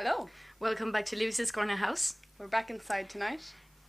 Hello. Welcome back to Levis Corner House We're back inside tonight.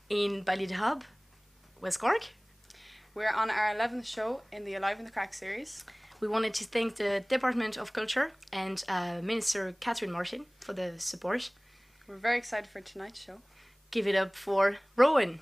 in Hub, West Cork. We're on our 11th show in the Alive in the Crack series. We wanted to thank the Department of Culture and uh, Minister Catherine Martin for the support. We're very excited for tonight's show. Give it up for Rowan.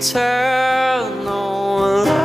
Tell lies.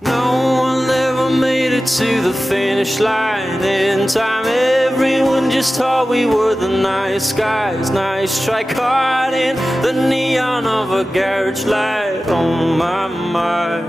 No one ever made it to the finish line in time. Everyone just thought we were the nice guys. Nice try caught in the neon of a garage light. Oh my my.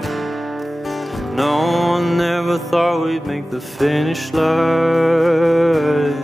No one ever thought we'd make the finish line.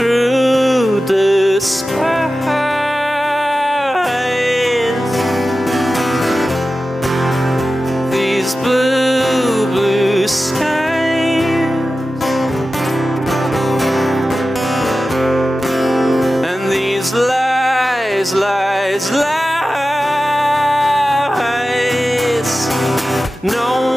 And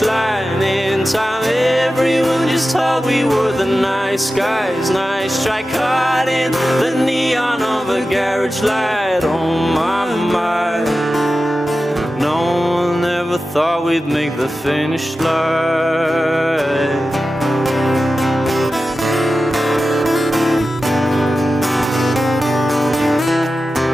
finish line in time. Everyone just thought we were the nice guys. Nice try caught in the neon of a garage light. Oh my my. No one ever thought we'd make the finish line.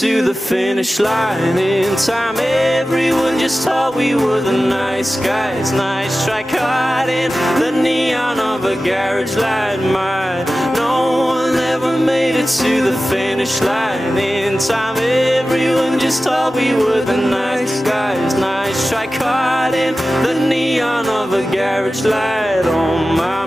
To the finish line in time. Everyone just thought we were the nice guys. Nice try caught in the neon of a garage light. My, no one ever made it to the finish line in time. Everyone just thought we were the nice guys. Nice try caught in the neon of a garage light. Oh my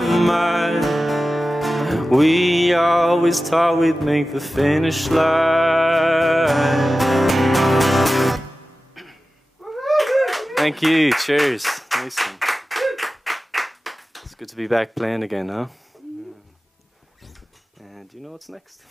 my. We always thought we'd make the finish line. Thank you. Cheers. Nice. It's good to be back playing again, huh? And do you know what's next?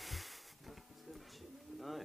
Oh.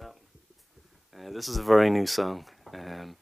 Uh, this is a very new song. Um,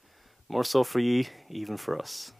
more so for ye, even for us.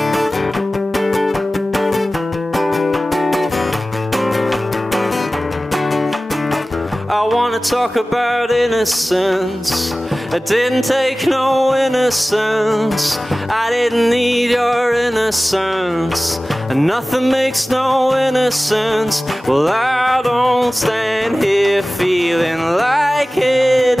Wanna talk about innocence. I didn't take no innocence. I didn't need your innocence. And nothing makes no innocence. Well, I don't stand here feeling like an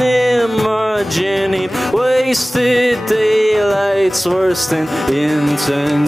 imagining wasted daylight's worse than intentional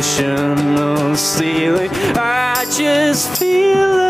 stealing. I just feel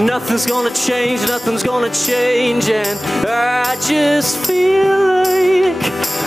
Nothing's gonna change, nothing's gonna change, and I just feel like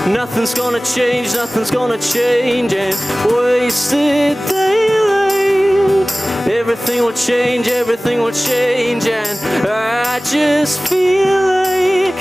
nothing's gonna change, nothing's gonna change, and wasted daylight. everything will change, everything will change, and I just feel like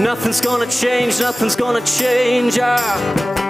nothing's gonna change, nothing's gonna change. Ah.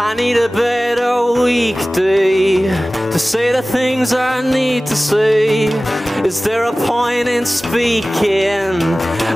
I need a better weekday to say the things I need to say. Is there a point in speaking?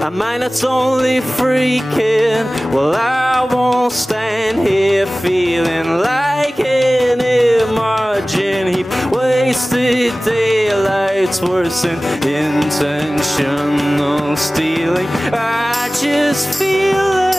A mind that's only freaking. Well, I won't stand here feeling like an Imogen heap. Wasted daylight's worse than intentional stealing. I just feel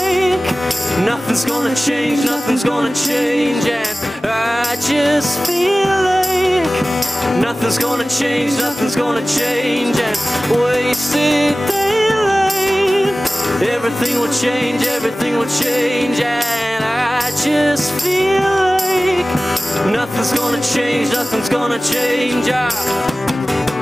nothing's gonna change, nothing's gonna change, and I just feel like nothing's gonna change, nothing's gonna change, and wasted daylight. Everything will change, everything will change, and I just feel like nothing's gonna change, nothing's gonna change. Ah.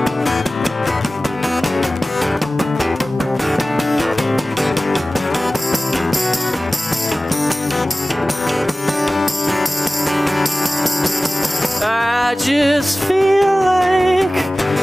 I just feel like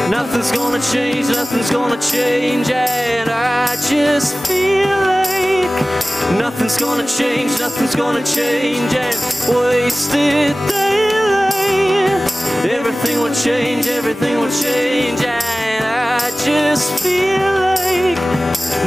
nothing's gonna change, nothing's gonna change, and I just feel like nothing's gonna change, nothing's gonna change, and wasted daylight. Everything will change, everything will change, and I just feel like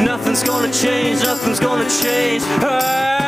nothing's gonna change, nothing's gonna change. I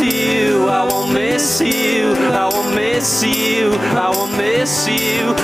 miss you, I won't miss you, I won't miss you, I won't miss you.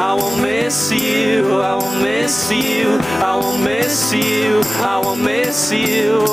I won't miss you, I won't miss you, I won't miss you, I won't miss you.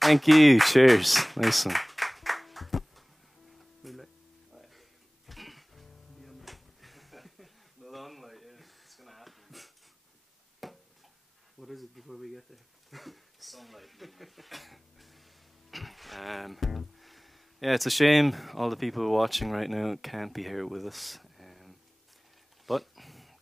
Thank you. Cheers. Nice. Yeah, it's a shame all the people watching right now can't be here with us. Um, but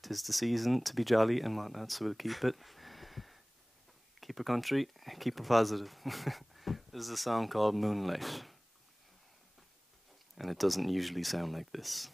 tis the season to be jolly and whatnot, so we'll keep it. Keep it country, keep it positive. this is a song called Moonlight. And it doesn't usually sound like this.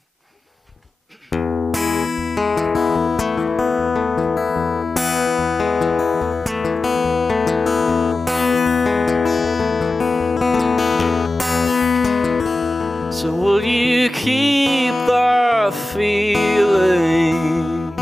Keep the feeling?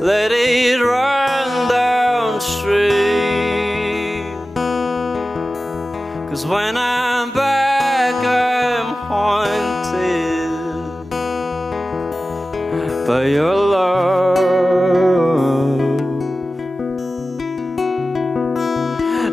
Let it run down straight. Cause when I'm back, I'm haunted by your love.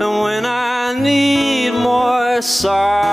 And when I need more sorrow,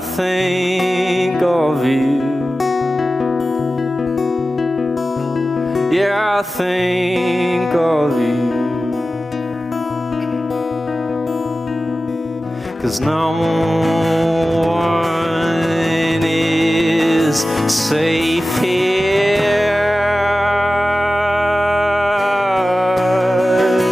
I think of you. Yeah, I think of you. Cause no one is safe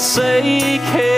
forsaken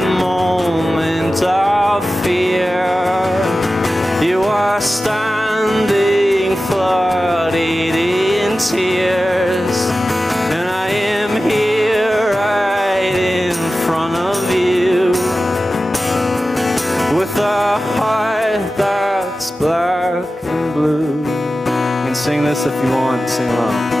You can sing this if you want, sing along.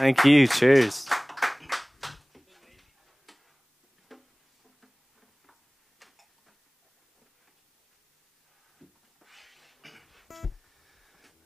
Thank you. Cheers.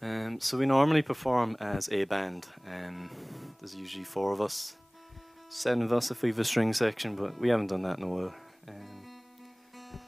Um, so we normally perform as a band, and there's usually four of us, seven of us if we have a string section, but we haven't done that in a while. Um,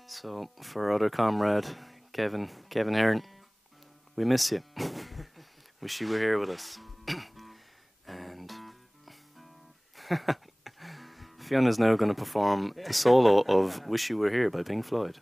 so for our other comrade, Kevin, Kevin Heron, we miss you. Wish you were here with us. Fionn's now going to perform the solo of "Wish You Were Here" by Pink Floyd.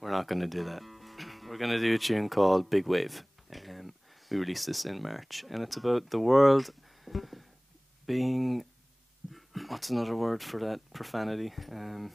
We're not going to do that. We're going to do a tune called Big Wave. Um, we released this in March, and it's about the world being. What's another word for that profanity? Um,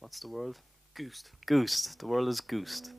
what's the world? Goosed. Goosed. The world is goosed.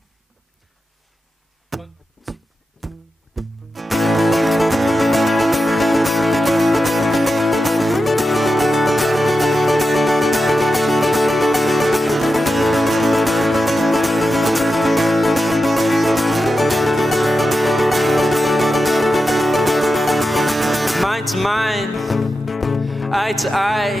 To eye,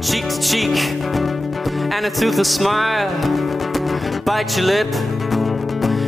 cheek to cheek, and a toothless smile. Bite your lip,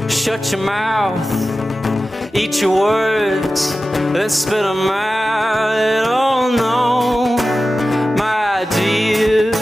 shut your mouth, eat your words, then spit them out. Oh no, my dear,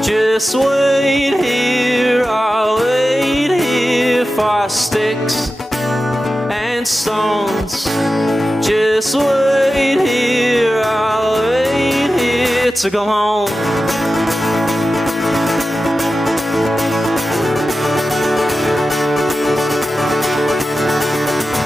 just wait here. I'll wait here for sticks and stones. Just wait here, I'll wait here to go home.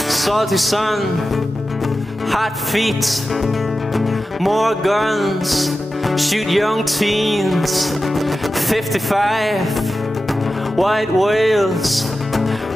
Salty sun, hot feet, more guns, shoot young teens. 55, white whales,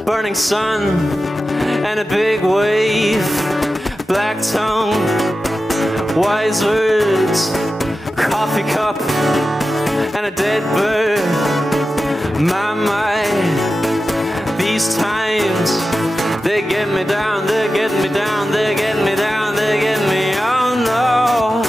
burning sun, and a big wave black tongue, wise words, coffee cup, and a dead bird. My, my, these times, they get me down, they get me down, they get me down, they get me, oh no,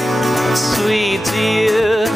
sweet dear,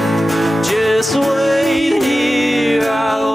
just wait here, I'll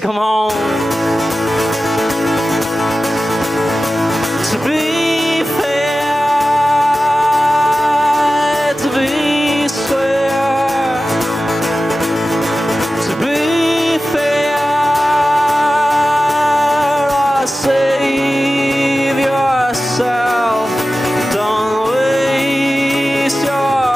come home.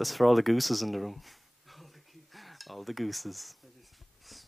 That's for all the gooses in the room. All the gooses. I just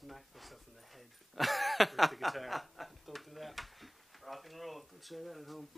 smacked myself in the head with the guitar. Don't do that. Rock and roll. Don't try that at home.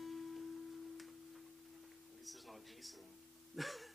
At least there's no geese around.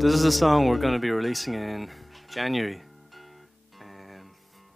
this is a song we're going to be releasing in January. Um,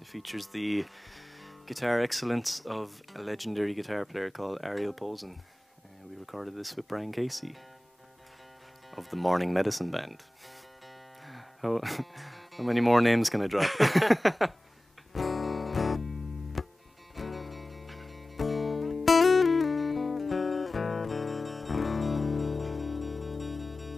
it features the guitar excellence of a legendary guitar player called Ariel Posen. Uh, we recorded this with Brian Casey of the Morning Medicine Band. How, how many more names can I drop?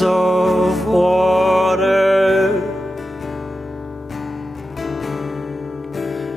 of water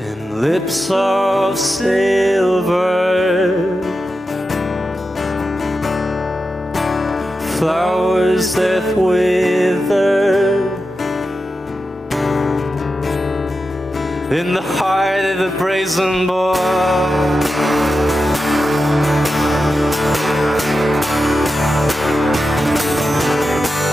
and lips of silver. Flowers that wither in the heart of the brazen bull.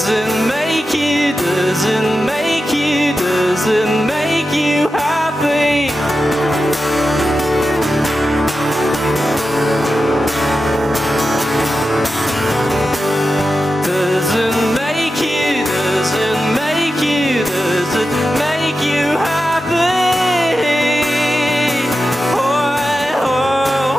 Does it make you, doesn't make you, does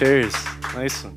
Cheers. Nice one.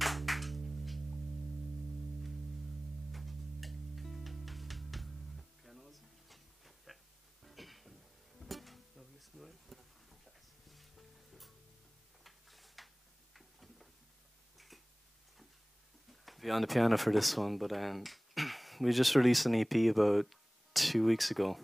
Be on the piano for this one, but um, we just released an EP about two weeks ago,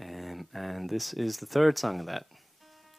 um, and this is the third song of that.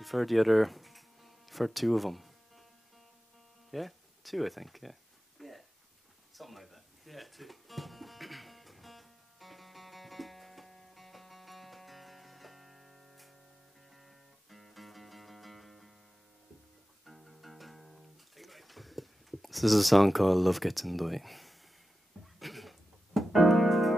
You've heard the other, you've heard two of them. Yeah, two, I think. Yeah. Yeah. Something like that. Yeah, too. This is a song called Love Gets in the Way.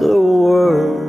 Want world.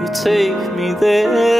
You take me there,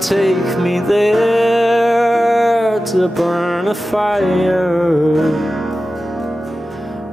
take me there to burn a fire.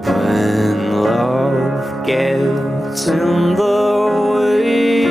When love gets in the way,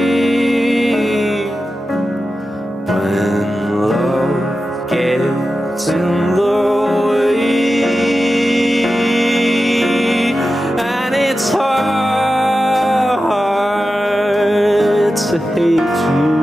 when love gets in the way, and it's hard to hate you.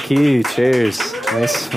Thank you. Cheers. Nice.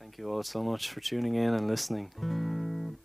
Thank you all so much for tuning in and listening.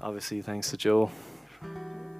Obviously, thanks to Joe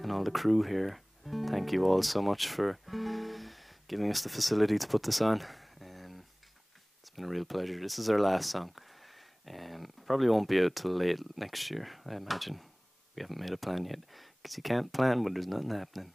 and all the crew here. Thank you all so much for giving us the facility to put this on. Um, it's been a real pleasure. This is our last song. Um, probably won't be out till late next year, I imagine. We haven't made a plan yet. Because you can't plan when there's nothing happening.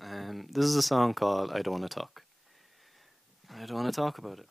Um, this is a song called I Don't Want to Talk. I don't want to talk about it.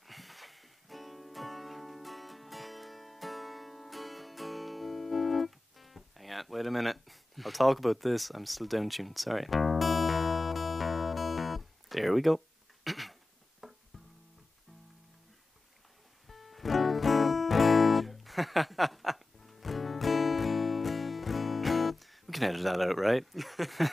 Hang on, wait a minute. I'll talk about this. I'm still down tuned. Sorry. There we go. we can edit that out, right?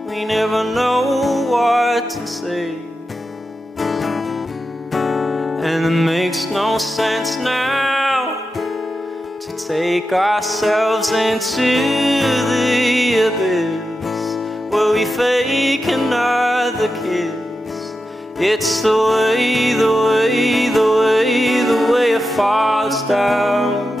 It's the way, the way, the way, the way it falls down.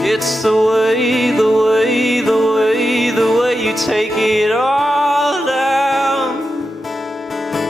It's the way, the way, the way, the way you take it all down.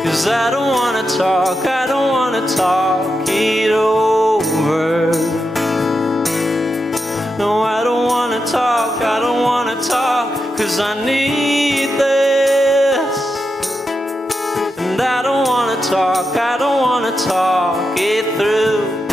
Cause I don't wanna talk, I don't wanna talk it over. No, I don't wanna talk, I don't wanna talk, cause I need talk, I don't wanna talk it through.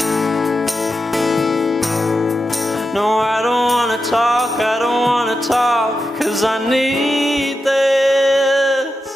No, I don't wanna talk, I don't wanna talk, cause I need this.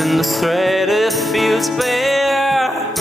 And the thread it feels bare,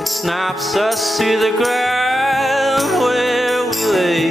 it snaps us to the ground where we lay.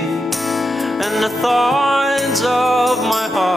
And the thorns of my heart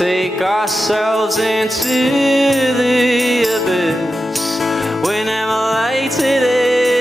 take ourselves into the abyss. We never it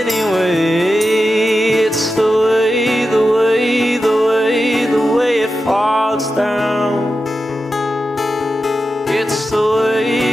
anyway. It's the way, the way, the way, the way it falls down. It's the way,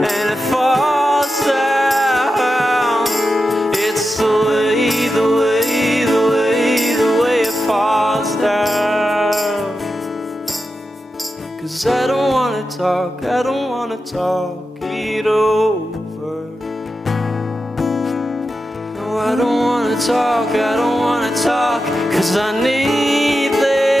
need this.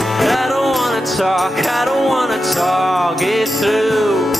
I don't wanna talk, I don't wanna talk it through.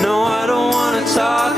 No, I don't wanna talk,